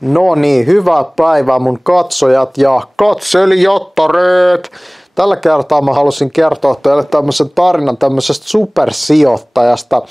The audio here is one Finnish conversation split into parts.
No niin, hyvää päivää mun katsojat ja katselijattareet. Tällä kertaa mä halusin kertoa teille tämmöisen tarinan tämmöisestä supersijoittajasta.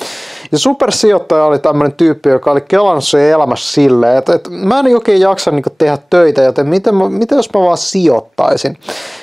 Ja supersijoittaja oli tämmöinen tyyppi, joka oli kelannut se elämässä silleen, että, että mä en oikein jaksa niin tehdä töitä, joten miten, miten jos mä vaan sijoittaisin.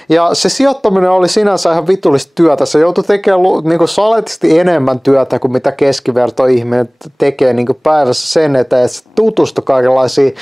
Ja se sijoittaminen oli sinänsä ihan vitullista työtä. Se joutui tekemään niin kuin saletisti enemmän työtä kuin mitä keskiverto ihminen tekee niin kuin päivässä sen että se tutustui kaikenlaisiin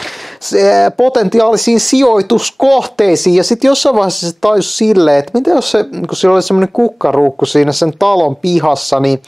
potentiaalisiin sijoituskohteisiin. Ja sitten jossain vaiheessa se tajusi silleen, että mitä jos se, kun sillä oli semmoinen kukkaruukku siinä sen talon pihassa, niin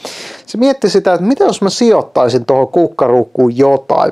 se mietti sitä, että mitä jos mä sijoittaisin tuohon kukkaruukkuun jotain.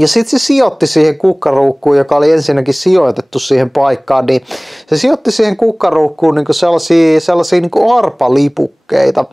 Ja sitten se sijoitti siihen kukkaruukkuun, joka oli ensinnäkin sijoitettu siihen paikkaan, niin se sijoitti siihen kukkaruukkuun niin sellaisia, sellaisia niin arpalipukkeita.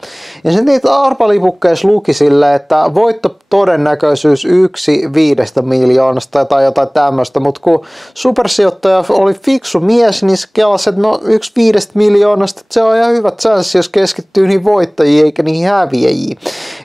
Ja se niitä arpalipukkeissa luki sille, että voitto todennäköisyys yksi viidestä miljoonasta tai jotain tämmöistä, mutta kun supersijoittaja oli fiksu mies, niin se kelasi, että no yksi viidestä miljoonasta, että se on ihan hyvät chanssi, jos keskittyy niihin voittajiin eikä niihin häviäjiin.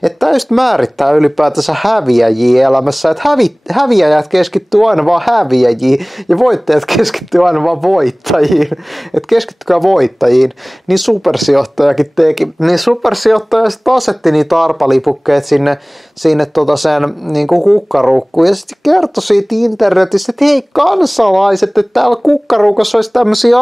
Että täysin määrittää ylipäätänsä häviäjiä elämässä, että hävi, häviäjät keskittyy aina vaan häviäjiin ja voittajat keskittyy aina vaan voittajiin. Että keskittykää voittajiin. Niin supersijoittajakin teki. Niin supersijoittaja sitten asetti niitä arpalipukkeet sinne, sinne tota sen niin kuin kukkaruukkuun ja sitten kertoi siitä internetissä, että hei kansalaiset, että täällä kukkaruukossa olisi tämmöisiä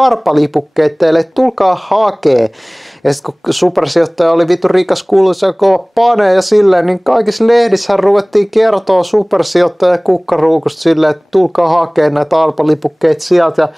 arpalipukkeita teille, tulkaa hakee. Ja sitten kun supersijoittaja oli vittu rikas kuuluisa kova pane ja silleen, niin kaikissa lehdissä ruvettiin kertoa supersijoittaja kukkaruukusta silleen, että tulkaa hakemaan näitä arpalipukkeita sieltä. Ja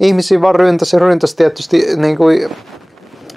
ihmisiä vaan ryntäsi, ryntäsi tietysti niin kuin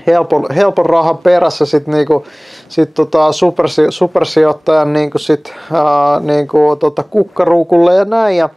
helpon, helpon rahan perässä sitten niinku, sit tota supersi, supersijoittajan niinku sit, ää, niinku tota kukkaruukulle ja näin. Ja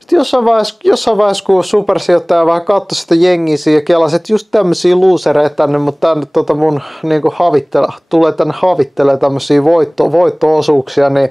sitten jossain vaiheessa, jossain vaiheessa, kun supersijoittaja vähän katsoi sitä jengiä ja kelasi, että just tämmöisiä luusereita tänne, mutta tänne tota mun niin havittele, tulee tänne havittelemaan tämmöisiä voitto, voitto-osuuksia, niin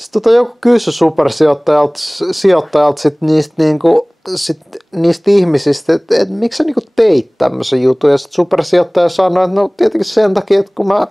sitten tota joku kysyi supersijoittajalta sijoittajalta sit niistä, niinku, sit niistä ihmisistä, että et, miksi sä niinku teit tämmöisen jutun. Ja sitten supersijoittaja sanoi, että no tietenkin sen takia, että kun mä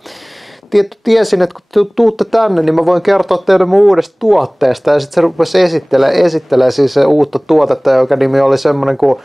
tietty tiesin, että kun tuutte tänne, niin mä voin kertoa teille mun uudesta tuotteesta. Ja sitten se rupesi esittelemään, esittelemään siis se uutta tuotetta, joka nimi oli semmoinen kuin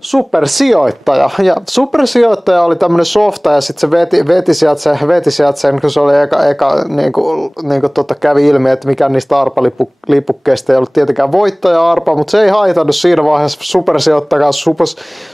supersijoittaja. Ja supersijoittaja oli tämmöinen softa ja sitten se veti, veti, sieltä se, veti sieltä sen, kun se oli eka, eka niin kuin, niin kuin tota, kävi ilmi, että mikä niistä arpalipukkeista ei ollut tietenkään voittaja arpa, mutta se ei haitannut siinä vaiheessa supersijoittaja, super,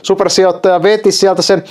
supersijoittaja veti sieltä sen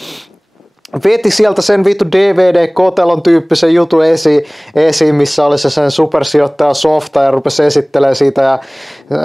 veti sieltä sen vittu DVD-kotelon tyyppisen jutun esiin, esiin, missä oli se sen supersijoittaja softa ja rupesi esittelemään siitä ja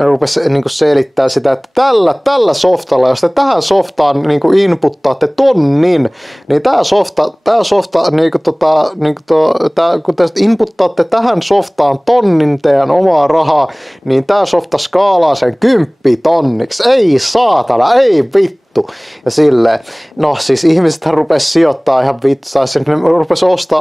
rupesi niin selittää sitä, että tällä, tällä softalla, jos te tähän softaan niin inputtaatte tonnin, niin tämä softa, tämä softa niin kuin, tota, niin kuin to, tää, kun te inputtaatte tähän softaan tonnin teidän omaa rahaa, niin tämä softa skaalaa sen kymppi tonniksi. Ei saatana, ei vittu vittu. Ja silleen, no siis ihmiset rupes sijoittaa ihan vitsaa, ne rupes ostaa,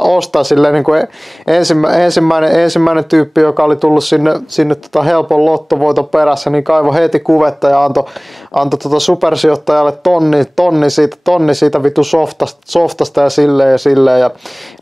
ostaa silleen niin kuin ensimmä, ensimmäinen, ensimmäinen tyyppi, joka oli tullut sinne, sinne tota helpon lottovoiton perässä, niin kaivo heti kuvetta ja antoi anto tota supersijoittajalle tonni, tonni, siitä, tonni siitä vitu softasta, softasta ja silleen ja silleen ja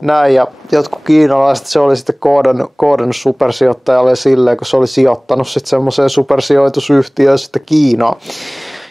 näin. Ja jotkut kiinalaiset se oli sitten koodannut, koodannut supersijoittajalle silleen, kun se oli sijoittanut sitten semmoiseen supersijoitusyhtiöön sitten Kiinaan.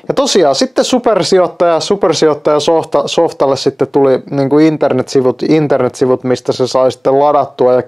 Ja tosiaan sitten supersijoittaja, supersijoittaja softa, softalle sitten tuli niin kuin internetsivut, internetsivut, mistä se sai sitten ladattua ja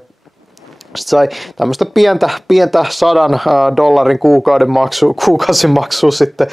sitten sai tämmöistä pientä, pientä sadan dollarin kuukauden maksu, kuukausimaksua sitten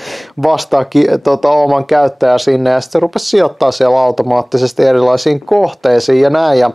vastaa tota, oman käyttäjä sinne ja sitten rupesi sijoittaa siellä automaattisesti erilaisiin kohteisiin ja näin. Ja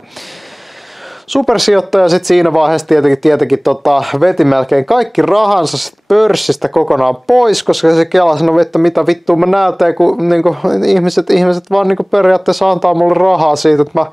supersijoittaja sitten siinä vaiheessa tietenkin, tietenkin tota, veti melkein kaikki rahansa sit pörssistä kokonaan pois, koska se kela sanoi, että mitä vittua mä näytän, kun niin kuin, ihmiset, ihmiset vaan niin kuin periaatteessa antaa mulle rahaa siitä, että mä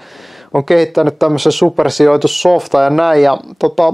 on kehittänyt tämmöisen supersijoitussofta ja näin. Ja tota,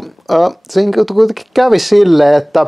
siinä kuitenkin kävi silleen, että,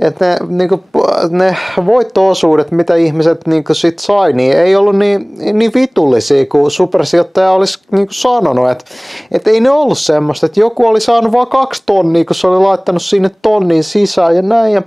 että ne, niin kuin, ne voitto-osuudet, mitä ihmiset niin kuin sit sai, niin ei ollut niin, niin vitullisia kuin supersijoittaja olisi niin kuin sanonut. Että, että ei ne ollut semmoista, että joku oli saanut vain kaksi tonnia, kun se oli laittanut sinne tonnin sisään ja näin. Ja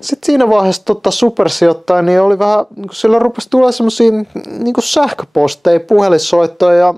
sitten siinä vaiheessa tota supersijoittaja, niin oli vähän, niin sillä rupesi tulla semmoisia niin sähköposteja, puhelinsoittoja ja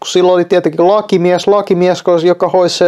kun silloin oli tietenkin lakimies, lakimies, joka hoisi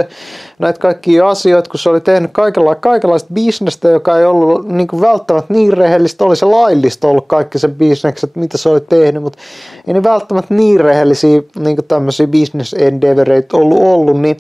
näitä kaikkia asioita, kun se oli tehnyt kaikenla, kaikenlaista bisnestä, joka ei ollut niin kuin välttämättä niin rehellistä, oli se laillista ollut kaikki se bisnekset, mitä se oli tehnyt, mutta ei ne välttämättä niin rehellisiä niin kuin tämmöisiä business endeavoreita ollut ollut, niin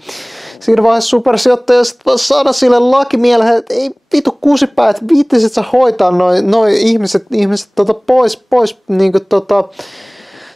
siinä vaiheessa supersijoittaja sitten saada sille lakimielelle, että ei vitu kuusipää, että viittisit sä hoitaa noin noi ihmiset, ihmiset tota pois, pois niin kuin tota,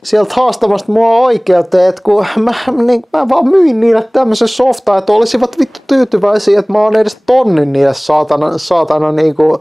sieltä haastamasta mua oikeuteen, että kun mä, niin, mä vaan myin niille tämmöisen softaa, että olisivat vittu tyytyväisiä, että mä oon edes tonnin niille saatana, saatana niin kuin,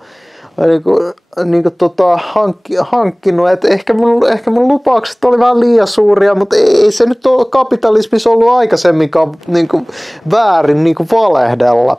niin kuin, niin kuin tota, hankki, hankkinut. Et ehkä, mun, ehkä mun lupaukset oli vähän liian suuria, mutta ei, ei se nyt ole kapitalismissa ollut aikaisemminkaan niin kuin, väärin niin kuin valehdella.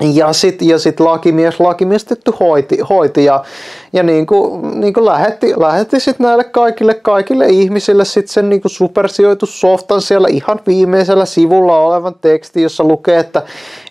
Ja sitten ja sit lakimies, lakimies hoiti, hoiti ja ja niin kuin, niin kuin lähetti, lähetti sitten näille kaikille, kaikille ihmisille sitten sen niin kuin supersijoitussoftan siellä ihan viimeisellä sivulla olevan teksti, jossa lukee, että,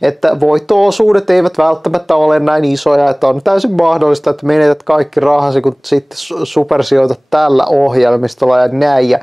että voitto-osuudet eivät välttämättä ole näin isoja, että on täysin mahdollista, että menetät kaikki rahasi, kun sitten supersijoitat tällä ohjelmistolla ja näin. Ja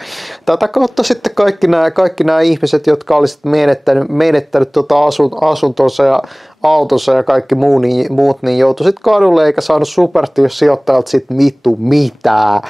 tätä kautta sitten kaikki nämä, kaikki nämä ihmiset, jotka olisivat menettänyt, menettänyt tuota asun, asuntonsa ja autonsa ja kaikki muu, niin, muut, niin joutuisit kadulle eikä saanut supertios sijoittajalta sit vittu mitään.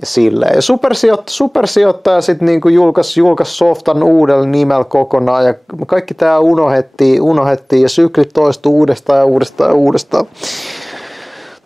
Ja silleen. Ja supersijoittaja, supersijoittaja sitten niinku julkaisi julkais softan uudella nimellä kokonaan ja kaikki tämä unohdettiin, unohdettiin ja syklit toistuu uudestaan ja uudestaan ja uudestaan.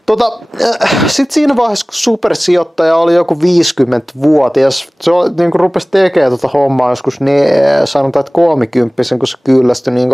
Tota, äh, sitten siinä vaiheessa, kun supersijoittaja oli joku 50-vuotias, se oli, niin rupesi tekemään tuota hommaa joskus, niin sanotaan, että 30 kun se kyllästyi niin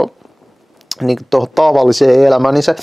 niin tuohon tavalliseen elämään, niin se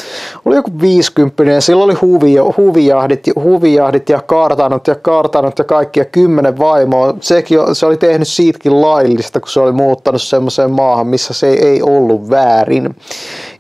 oli joku 50 ja sillä oli huvi, huvijahdit, huvijahdit ja kartanot ja kartanot ja kaikkia kymmenen vaimoa. Sekin, se oli tehnyt siitäkin laillista, kun se oli muuttanut semmoiseen maahan, missä se ei ollut väärin.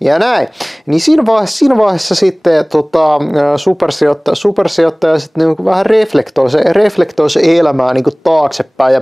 Ja näin. Niin siinä vaiheessa, siinä vaiheessa sitten tota, supersijoittaja, supersijoittaja sitten niin vähän reflektoi se, reflektoi se elämää niin taaksepäin. Ja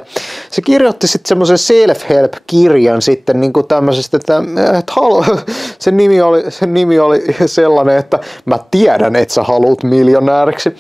se kirjoitti sitten semmoisen self-help-kirjan sitten niin tämmöisestä, että, että halu, sen, nimi oli, sen nimi oli sellainen, että mä tiedän, että sä haluat miljonääriksi.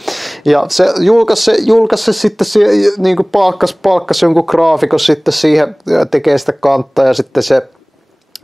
Ja se julkaisi, se, julkaisi se sitten, se, niin kuin palkkas, palkkas jonkun graafikon sitten siihen, tekee sitä kantaa ja sitten se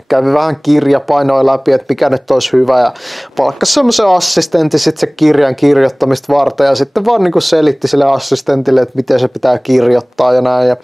kävi vähän kirja, painoi läpi, että mikä nyt olisi hyvä ja palkkasi semmoisen assistentin sitten se kirjan kirjoittamista varten ja sitten vaan niin kuin selitti sille assistentille, että miten se pitää kirjoittaa ja näin. Ja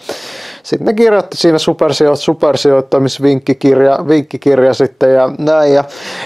sitten ne kirjoitti siinä supersijoit, supersijoittamisvinkkikirja vinkkikirja sitten ja näin. Ja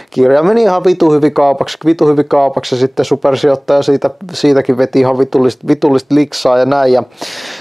kirja meni ihan vitu hyvin kaupaksi, vitu hyvin kaupaksi ja sitten supersijoittaja siitä, siitäkin veti ihan vitullista, vitullista liksaa ja näin. Ja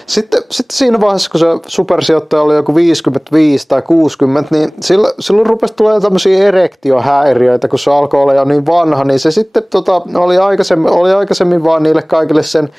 sitten, sitten siinä vaiheessa, kun se supersijoittaja oli joku 55 tai 60, niin silloin, silloin rupesi tulee tämmöisiä erektiohäiriöitä, kun se alkoi olla jo niin vanha, niin se sitten tota, oli, aikaisemmin, oli aikaisemmin vaan niille kaikille sen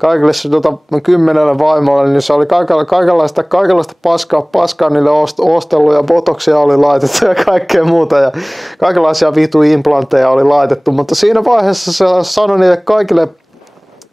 kaikille se tota, kymmenelle vaimolle, niin se oli kaikenlaista, kaikenlaista paskaa, paskaa niille ostellut ja botoksia oli laitettu ja kaikkea muuta ja kaikenlaisia vitu implantteja oli laitettu, mutta siinä vaiheessa se sanoi niille kaikille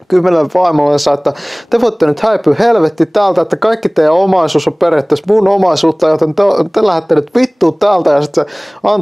kymmenelle vaimollensa, että te voitte nyt häipyä helvetti täältä, että kaikki teidän omaisuus on periaatteessa mun omaisuutta, joten te, te lähdette nyt vittuun täältä. Ja sitten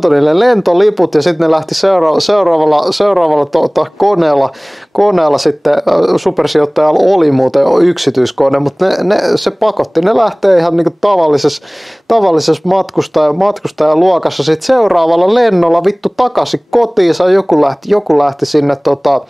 niille lentoliput ja sitten ne lähti seura- seuraavalla, seuraavalla tuota, koneella, koneella sitten äh, supersijoittajalla oli muuten yksityiskone, mutta ne, ne, se pakotti, ne lähtee ihan niin tavallisessa, tavallisessa matkustaja, matkustajaluokassa sitten seuraavalla lennolla vittu takaisin kotiinsa, joku lähti, joku lähti sinne tota,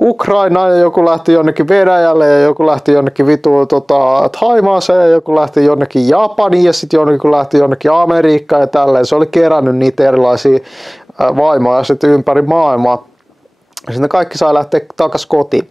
Ukraina ja joku lähti jonnekin Venäjälle ja joku lähti jonnekin vitu tota, Taimaaseen ja joku lähti jonnekin Japaniin ja sitten joku lähti jonnekin Amerikkaan ja tälleen. Se oli kerännyt niitä erilaisia vaimoja sitten ympäri maailmaa. Sitten kaikki sai lähteä takaisin kotiin.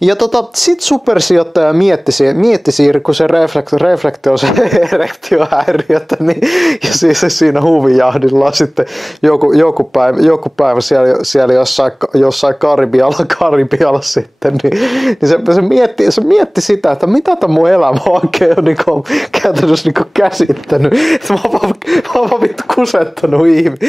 Ja tota, sit supersijoittaja mietti, mietti kun se reflekt, reflektio, se erektiohäiriötä, niin, ja siis se siinä huvijahdilla sitten joku, joku, päivä, joku päivä siellä, siellä jossain, jossain Karibialla, Karibialla sitten, niin, niin se, se, mietti, se mietti sitä, että mitä tämä mun elämä oikein on niin kuin, käytännössä niin kuin käsittänyt. Että mä oon vaan, mä oon vaan vittu kusettanut, ihmisiä,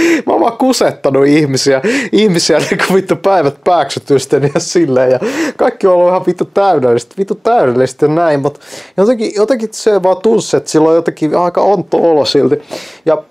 mä oon vaan kusettanut ihmisiä, ihmisiä niin kuin vittu päivät pääksytysten ja silleen, ja kaikki on ollut ihan vittu täydellistä, vittu täydellistä ja näin, mutta jotenkin, jotenkin se vaan tunsi, että sillä on jotenkin aika onto olo silti. Ja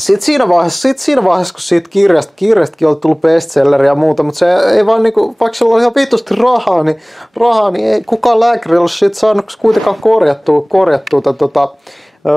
sitten siinä vaiheessa, sit siinä vaiheessa, kun siitä kirjasta, kirjastakin oli tullut bestselleri ja muuta, mutta se ei vaan niinku, vaikka sillä oli ihan vitusti rahaa, niin, rahaa, niin ei kukaan lääkäri ollut siitä saanut kuitenkaan korjattua, korjattua tätä tota,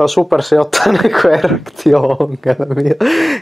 supersijoittajan niin erektio-ongelmia.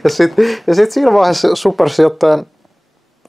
Ja sitten ja sit siinä vaiheessa supersijoittajan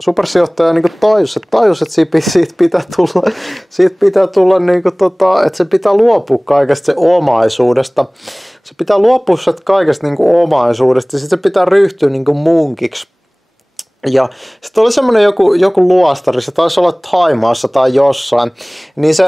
supersijoittaja niin tajusi, että, tajus, että siitä, siitä pitää tulla, siitä pitää tulla niin kuin, tota, että se pitää luopua kaikesta se omaisuudesta. Se pitää luopua kaikesta niin kuin omaisuudesta ja sitten se pitää ryhtyä niin kuin munkiksi. Ja sitten oli semmoinen joku, joku luostari, se taisi olla Taimaassa tai jossain, niin se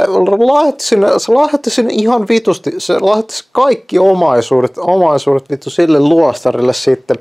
lähetti sinne, se lähetti sinne ihan vitusti, se lähetti kaikki omaisuudet, omaisuudet vittu sille luostarille sitten.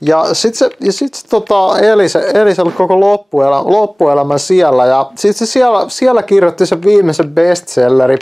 Ja sitten se, ja sit se tota, eli, se, eli se koko loppuelä, loppuelämän siellä. Ja sitten se siellä, siellä kirjoitti sen viimeisen bestselleri,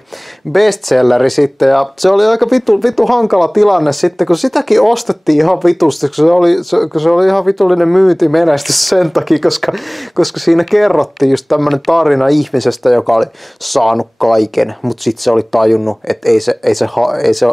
bestselleri sitten. Ja se oli aika vitu, vitu hankala tilanne sitten, kun sitäkin ostettiin ihan vitusti, kun se oli, se, kun se oli ihan vitullinen menestys sen takia, koska, koska siinä kerrottiin just tämmöinen tarina ihmisestä, joka oli saanut kaiken, mutta sitten se oli tajunnut, että ei se, ei se, ei se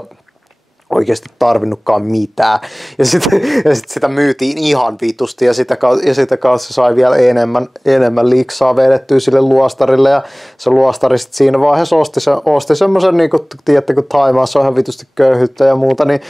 oikeasti tarvinnutkaan mitään. Ja sitten ja sit sitä myytiin ihan vitusti ja sitä, ja sitä kautta se sai vielä enemmän, enemmän liksaa vedettyä sille luostarille ja se luostari sitten siinä vaiheessa osti, se, osti semmoisen, niin kuin tiedätte, kun Taimaassa on ihan vitusti köyhyyttä ja muuta, niin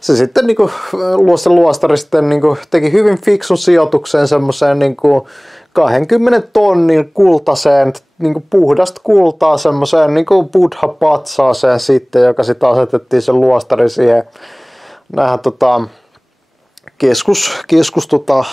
se sitten niin kuin, se luostari sitten niin kuin, teki hyvin fiksun sijoituksen semmoiseen niin kuin, 20 tonnin kultaseen, niin kuin puhdasta kultaa semmoiseen niin kuin buddha-patsaaseen sitten, joka sitten asetettiin sen luostari siihen nähdään tota, keskus, keskus tota,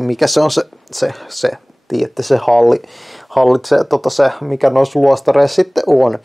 mikä se on se, se, se tiedätte, se halli, hallitsee tota se, mikä noissa luostareissa sitten on.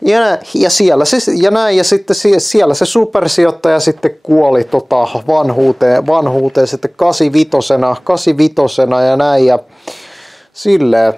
Ja, ja, siellä se, ja näin, ja sitten siellä se supersijoittaja sitten kuoli tota vanhuuteen, vanhuuteen sitten 85 85 ja näin, ja silleen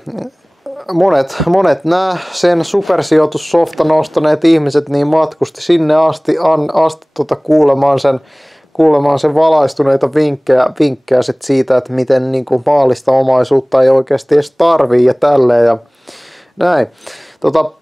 monet, monet nämä sen supersijoitussoftan ostaneet ihmiset niin matkusti sinne asti, an, asti tota kuulemaan sen kuulemaan sen valaistuneita vinkkejä, vinkkejä sit siitä, että miten niin kuin maallista omaisuutta ei oikeasti edes tarvii ja tälleen ja näin. Tota,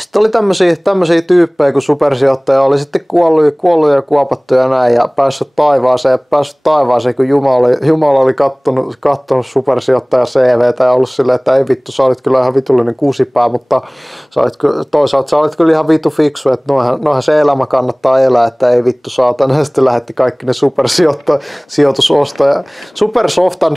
sitten oli tämmöisiä, tämmöisiä tyyppejä, kun supersijoittaja oli sitten kuollut, kuollut ja kuopattu ja näin ja päässyt taivaaseen ja päässyt taivaaseen, kun Jumala oli, Jumala oli kattonut, kattonut supersijoittaja CVtä ja ollut silleen, että ei vittu, sä olit kyllä ihan vitullinen kusipää, mutta sä olit, toisaalta sä olit kyllä ihan vitu fiksu, että noihän, noihän se elämä kannattaa elää, että ei vittu saatana. Ja sitten lähetti kaikki ne supersijoitusostajat, Supersoftan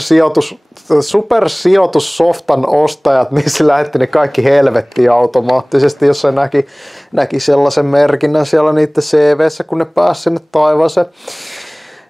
sijoitus, supersijoitussoftan ostajat, niin se lähetti ne kaikki helvettiin automaattisesti, jos se näki, näki sellaisen merkinnän siellä niiden CVssä, kun ne pääsi sinne taivaaseen.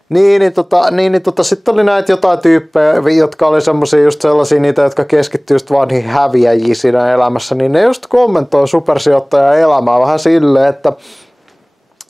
Niin, niin, tota, niin, niin tota, sitten oli näitä jotain tyyppejä, jotka oli semmoisia just sellaisia niitä, jotka keskittyy just vaan niihin häviäjiin siinä elämässä, niin ne just kommentoi supersijoittajan elämää vähän silleen, että,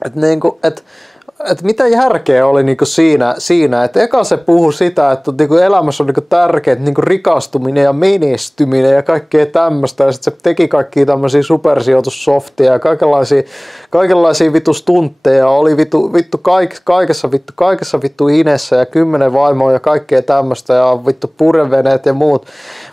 että, niin kuin, että että mitä järkeä oli niinku siinä, siinä, että eka se puhu sitä, että niinku elämässä on niinku tärkeää niinku rikastuminen ja menestyminen ja kaikkea tämmöistä, ja sitten se teki kaikkia tämmöisiä supersijoitussoftia ja kaikenlaisia, kaikenlaisia vitu stuntteja, oli vittu, vittu kaik, kaikessa vittu, kaikessa vittu inessä ja kymmenen vaimoa ja kaikkea tämmöistä ja vittu purjeveneet ja muut.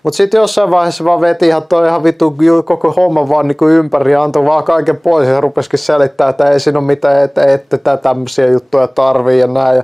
Mutta sitten jossain vaiheessa vaan veti ihan toi ihan vittu koko homma vaan niinku ympäri ja antoi vaan kaiken pois ja rupesikin selittää, että ei siinä ole mitään, että ette tämmöisiä juttuja tarvii ja näin. Ja,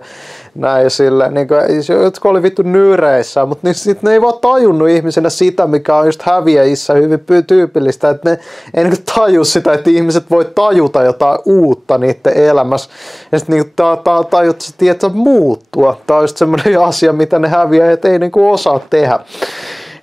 näin ja sille, niin kuin, jotka oli vittu nyyreissä, mutta niin sit ne ei vaan tajunnut ihmisenä sitä, mikä on just häviäjissä hyvin tyypillistä, että ne ei niin taju sitä, että ihmiset voi tajuta jotain uutta niiden elämässä, ja sitten niin ta, ta, tajut se tietää muuttua. Tämä on just semmoinen asia, mitä ne häviäjät ei niin osaa tehdä.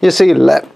Ja silleen.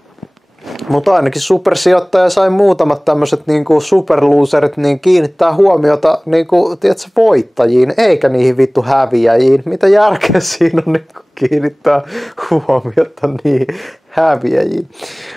Mutta ainakin supersijoittaja sai muutamat tämmöiset niinku superloserit niin kiinnittää huomiota niinku, tiedätkö, voittajiin, eikä niihin vittu häviäjiin. Mitä järkeä siinä on niinku kiinnittää huomiota niihin häviäjiin.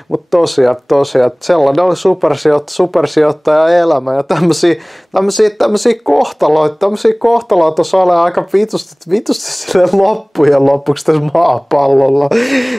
Mutta tosiaan, tosiaan, sellainen oli supersijoittaja, supersijoittaja elämä ja tämmöisiä, tämmöisiä, tämmöisiä kohtaloita, tämmöisiä kohtaloita ole aika vitusti, vitusti sille loppujen lopuksi tässä maapallolla.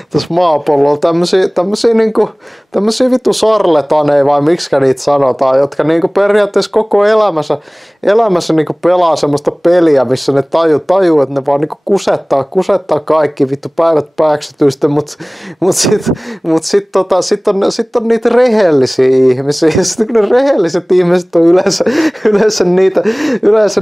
Tässä maapallolla tämmöisiä, tämmöisiä, niinku, tämmöisiä vittu sarletaneja vai miksi niitä sanotaan, jotka niinku periaatteessa koko elämänsä, elämässä niinku pelaa semmoista peliä, missä ne taju, taju että ne vaan niinku kusettaa, kusettaa kaikki vittu päivät pääksytystä, mutta mut sitten mut sit, tota, sit on, sit on niitä rehellisiä ihmisiä. Ja sitten kun ne rehelliset ihmiset on yleensä, yleensä, niitä, yleensä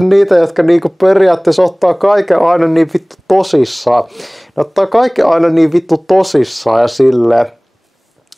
niitä, jotka niinku periaatteessa ottaa kaiken aina niin vittu tosissaan. Ne ottaa kaiken aina niin vittu tosissaan ja silleen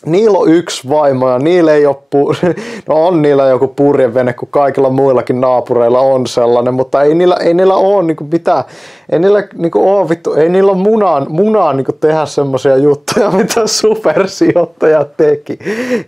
Niillä on yksi vaimo ja niillä ei ole, pu- no on niillä joku purjevene, kun kaikilla muillakin naapureilla on sellainen, mutta ei niillä, ei niillä ole niinku mitään, ei niillä niinku ole vittu, ei niillä ole munaan, munaan niinku tehdä semmoisia juttuja, mitä supersijoittaja teki.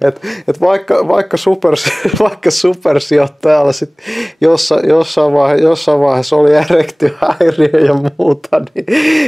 Et, et vaikka, vaikka, super, vaikka supersijoittajalla sit jossain, jossain, vaihe, jossain vaiheessa oli erektiohäiriö ja muuta, niin,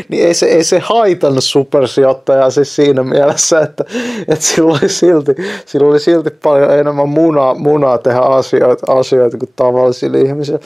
niin ei, se, ei se haitannut supersijoittajaa siis siinä mielessä, että, että sillä oli silti, sillä oli silti paljon enemmän munaa, munaa tehdä asioita, asioita kuin tavallisilla ihmisillä.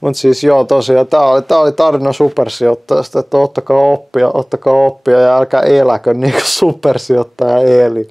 Mutta siis joo, tosiaan, tämä oli, tää oli tarina supersijoittajasta, että ottakaa oppia, ottakaa oppia ja älkää eläkö niin kuin supersijoittaja eli.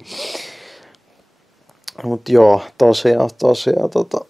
Mutta joo, tosiaan, tosiaan, tota,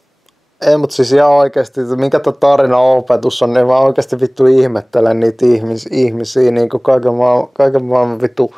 ei, mutta siis ihan oikeasti, mikä tämä tarina opetus on, niin mä oikeasti vittu ihmettelen niitä ihmis, ihmisiä, niin kuin kaiken maailman, kaiken maailman vittu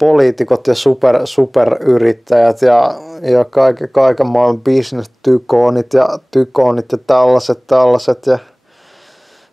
poliitikot ja super, superyrittäjät ja, ja kaiken, kaiken maailman bisnestykoonit ja tykoonit ja tällaiset, tällaiset ja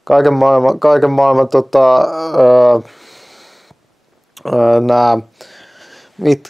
kaiken maailman, kaiken maailman tota, öö, öö, nämä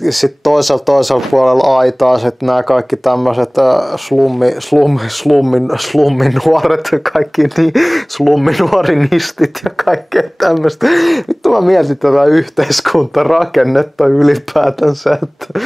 sitten toisella, toisella puolella aitaa sitten nämä kaikki tämmöiset slummi, slummi, slummin, slummin nuoret, kaikki niin, slumminuorinistit ja kaikkea tämmöistä. Vittu mä mietin tätä yhteiskuntarakennetta ylipäätänsä, että,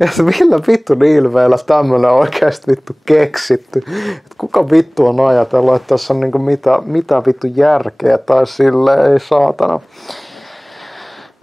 että millä vittu ilveellä tämmöinen oikeasti vittu keksitty. Että kuka vittu on ajatellut, että tässä on niinku mitä, mitä vittu järkeä tai sille ei saatana.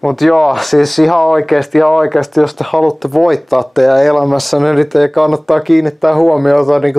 Mutta joo, siis ihan oikeasti, ihan oikeasti, jos te haluatte voittaa teidän elämässä, niin teidän kannattaa kiinnittää huomiota niin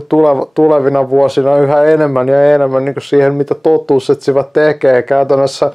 tulevina vuosina yhä enemmän ja enemmän niin siihen, mitä totuusetsivät tekee. Käytännössä,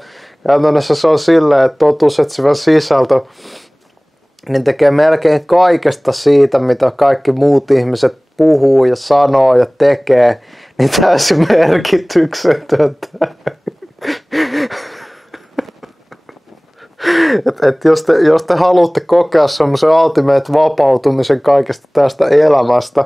käytännössä se on silleen, että totuusetsivän sisältö niin tekee melkein kaikesta siitä, mitä kaikki muut ihmiset puhuu ja sanoo ja tekee, niin täysin merkityksetöntä. Et, et jos, te, jos te haluatte kokea semmoisen ultimate vapautumisen kaikesta tästä elämästä,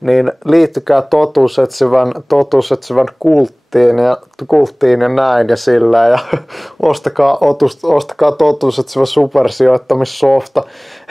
niin liittykää totuusetsivän, totuusetsivän kulttiin ja, kulttiin ja näin ja sillä ja ostakaa, otus, ostakaa totuusetsivä supersijoittamissofta.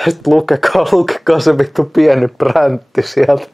Sitten lukekaa, lukekaa se vittu pieni präntti sieltä,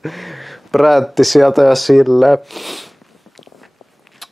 präntti sieltä ja silleen.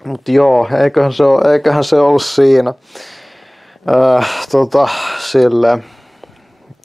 Mutta joo, eiköhän se, ole, eiköhän se ollut siinä. Äh, tota, sille,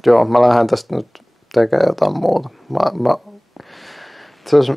joo, mä lähden tästä nyt tekemään jotain muuta. Mä, mä,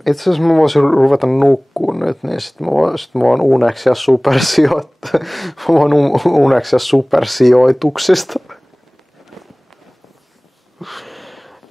itse asiassa mä voisin ruveta nukkuun nyt, niin sit mä, sit mä voin uneksia supersijoit- mä uneksia supersijoituksista.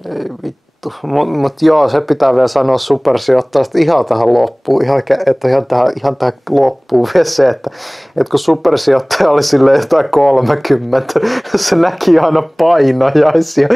Ei vittu juttu. Mutta mut joo, se pitää vielä sanoa supersijoittajasta ihan tähän loppuun, ihan, että ihan tähän, ihan tähän loppuun vielä se, että, että kun supersijoittaja oli sille jotain 30, se näki aina painajaisia,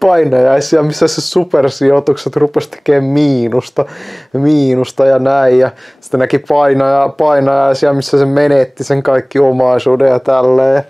painajaisia, missä se supersijoitukset rupesi tekemään miinusta, miinusta ja näin, ja sitten näki painaja, painajaisia, missä se menetti sen kaikki omaisuuden ja tälleen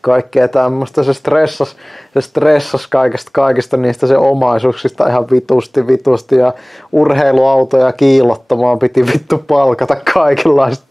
kaikkea tämmöistä. Se stressas, se stressas kaikista, kaikista niistä se omaisuuksista ihan vitusti vitusti. Ja urheiluautoja kiilottamaan piti vittu palkata kaikenlaiset,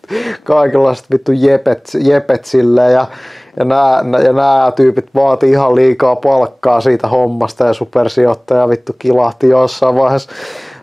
kaikenlaiset vittu jepet, jepet silleen ja ja nämä, ja nämä tyypit vaati ihan liikaa palkkaa siitä hommasta ja supersijoittaja vittu kilahti jossain vaiheessa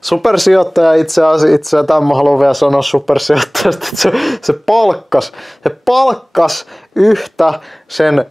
supersijoittaja itse asiassa, itse tämä haluan vielä sanoa supersijoittajasta, että se, se palkkas, se palkkas yhtä sen ö,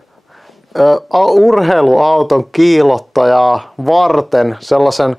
urheiluauton kiilottajaa varten sellaisen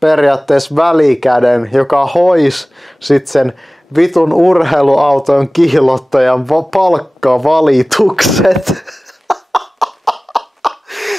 periaatteessa välikäden, joka hois sitten sen vitun urheiluauton kiilottajan palkkavalitukset.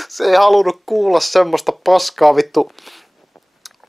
se ei halunnut kuulla semmoista paskaa vittu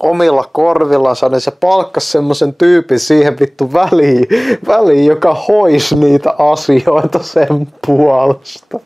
omilla korvillansa, niin se palkkasi semmoisen tyypin siihen vittu väliin, väliin, joka hois niitä asioita sen puolesta.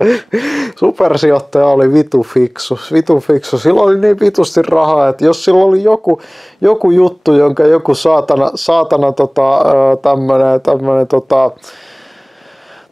Supersijoittaja oli vitu fiksu, vitu fiksu. Sillä oli niin vitusti rahaa, että jos sillä oli joku, joku juttu, jonka joku saatana, saatana tota, tämmönen, tämmönen, tota,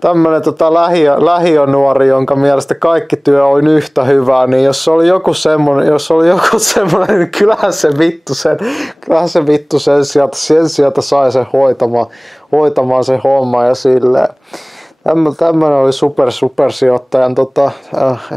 tämmönen tota lähiö, lähiönuori, jonka mielestä kaikki työ on yhtä hyvää, niin jos oli joku semmonen, jos oli joku semmonen, niin kyllähän se vittu sen, kyllähän se vittu sen sieltä, sen sieltä sai sen hoitamaan, hoitamaan se homma ja silleen. Tämmönen oli super supersijoittajan tota, äh,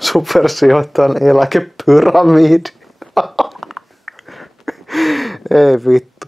supersijoittajan eläkepyramidi. Ei vittu.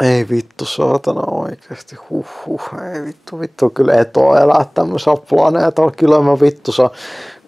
Ei vittu, saatana oikeesti. Huh. Ei vittu, vittu. Kyllä et oo elää tämmöisellä planeetalla. Kyllä mä vittu saan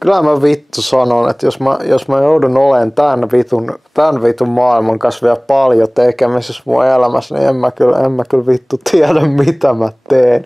kyllä mä vittu sanon, että jos mä, jos mä joudun olemaan tämän vitun, tämän vitun maailman kanssa vielä paljon tekemisissä mun elämässä, niin en mä kyllä, en mä kyllä vittu tiedä mitä mä teen.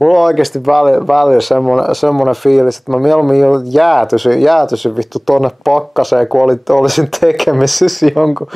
Mulla on oikeasti välillä väli semmonen, semmonen fiilis, että mä mieluummin jäätyisin, jäätyisin vittu tonne pakkaseen, kun olin, olisin tekemisissä jonkun,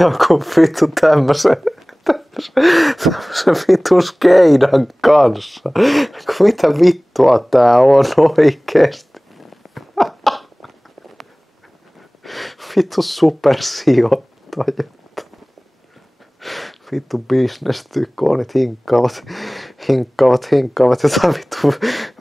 jonkun vittu tämmöisen se vittu skeidan kanssa. Mitä vittua tää on oikeesti? Vittu supersijoittajat. Vittu bisnestykkoonit hinkkaavat, hinkkaavat, hinkkaavat jotain vittu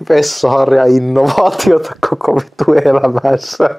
vessaharja innovaatiota koko vittu elämässä.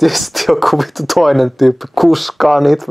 Sitten joku vittu toinen tyyppi kuskaa niitä,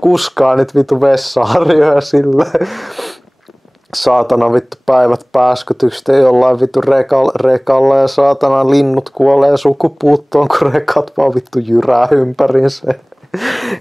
kuskaa niitä vittu vessaharjoja silleen saatana vittu päivät pääskytykset jollain vittu rekalla, rekalla ja saatana linnut kuolee sukupuuttoon, kun rekat vaan vittu jyrää ympäriinsä.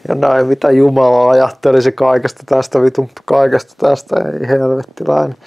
Ja näin, mitä Jumala ajattelisi kaikesta tästä vittu, kaikesta tästä, ei helvettiläinen.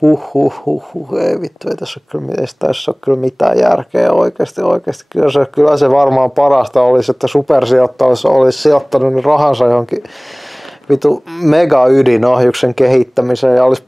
Huh, huh, huh, huh, ei vittu, ei tässä, ole kyllä, ei tässä ole kyllä mitään järkeä oikeasti, oikeasti. Kyllä se, kyllä se varmaan parasta olisi, että supersijoittaja olisi, olisi sijoittanut rahansa johonkin vitu mega ydinohjuksen kehittämiseen ja olisi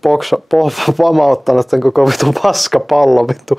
pamauttanut sen koko vitu paskapallo vittu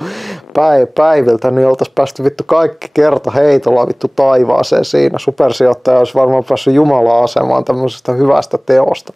päiviltä, niin oltaisiin päästy vittu kaikki kerta heitolla vittu taivaaseen siinä. Supersijoittaja olisi varmaan päässyt Jumala-asemaan tämmöisestä hyvästä teosta.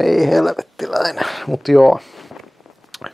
Ei helvettiläinen, mutta joo.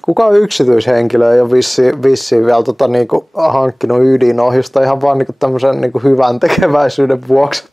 Kuka yksityishenkilö ei ole vissiin, vissiin vielä tota, niinku, hankkinut ydinohjusta ihan vaan niinku, tämmöisen niinku, hyvän tekeväisyyden vuoksi.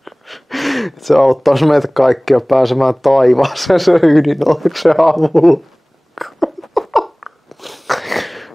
se auttaisi meitä kaikkia pääsemään taivaaseen se ydinolluksen avulla.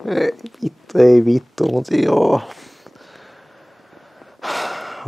ei vittu, ei vittu, mutta joo.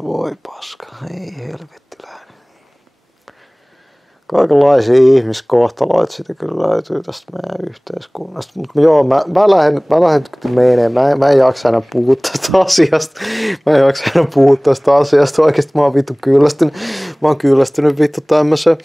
Voi paska, ei helvettiläinen. Kaikenlaisia ihmiskohtaloita sitä kyllä löytyy tästä meidän yhteiskunnasta. Mutta joo, mä, mä lähden, mä lähden menee. Mä, mä en jaksa enää puhua tästä asiasta. Mä en jaksa enää puhua tästä asiasta. Oikeasti mä oon vittu kyllästynyt. Mä oon kyllästynyt vittu tämmöiseen.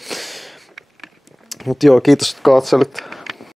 Mutta joo, kiitos, että katselit.